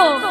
को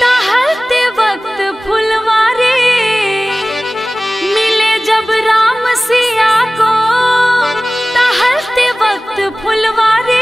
टहलते वक्त फुलवारे मिले जब राम सिया को। टहलते वक्त फुलवारे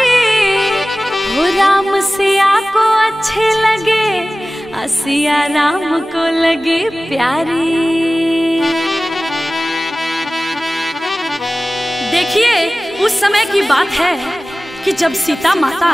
वो राम सिया को अच्छे लगे, असिया राम को लगे प्यारी। देखिए, उस समय की बात है कि जब सीता माता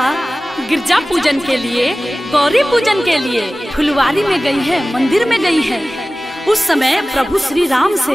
गिरजा पूजन के लिए, गौरी पूजन के लिए फुलवारी में गई है, मंदिर में गई है। उस समय प्रभु श्री राम से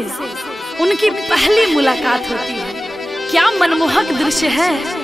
उनकी पहली मुलाकात होती है। क्या मनमोहक दृश्य है।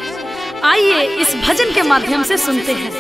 आइए इस भजन के माध्यम से सुनते हैं।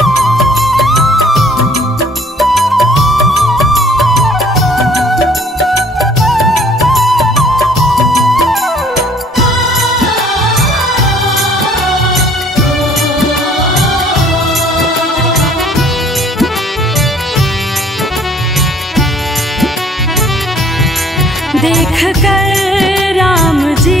देख कर राम जी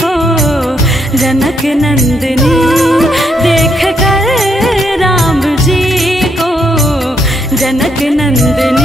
को जनक नंदनी देख कर राम जी को जनक नंदनी।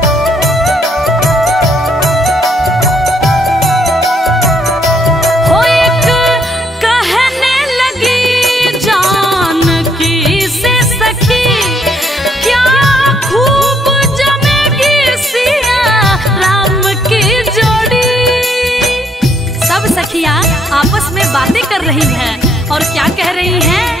सब आपस में बातें कर रही हैं। और क्या कह रही हैं?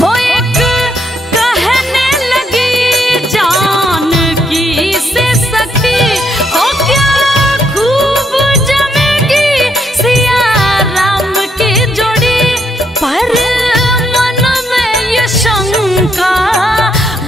हो एक कहने लगी जानकी से सखी, हो क्या खूब जमेगी सिया राम की जोड़ी? पर मन में ये शंका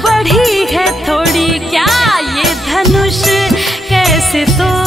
बढ़ी है थोड़ी, क्या ये धनुष कैसे तोड़ेंगे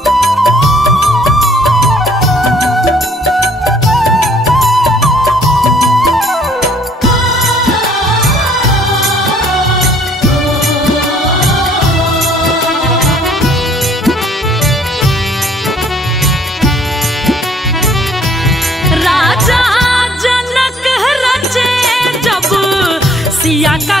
सिया का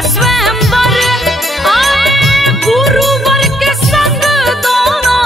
गुरुवर के संग दोनों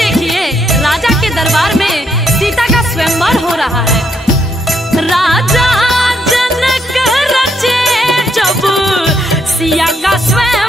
देखिए, राजा के दरबार में सीता का हो रहा है। राजा जनक रचे जब सिया का स्वयं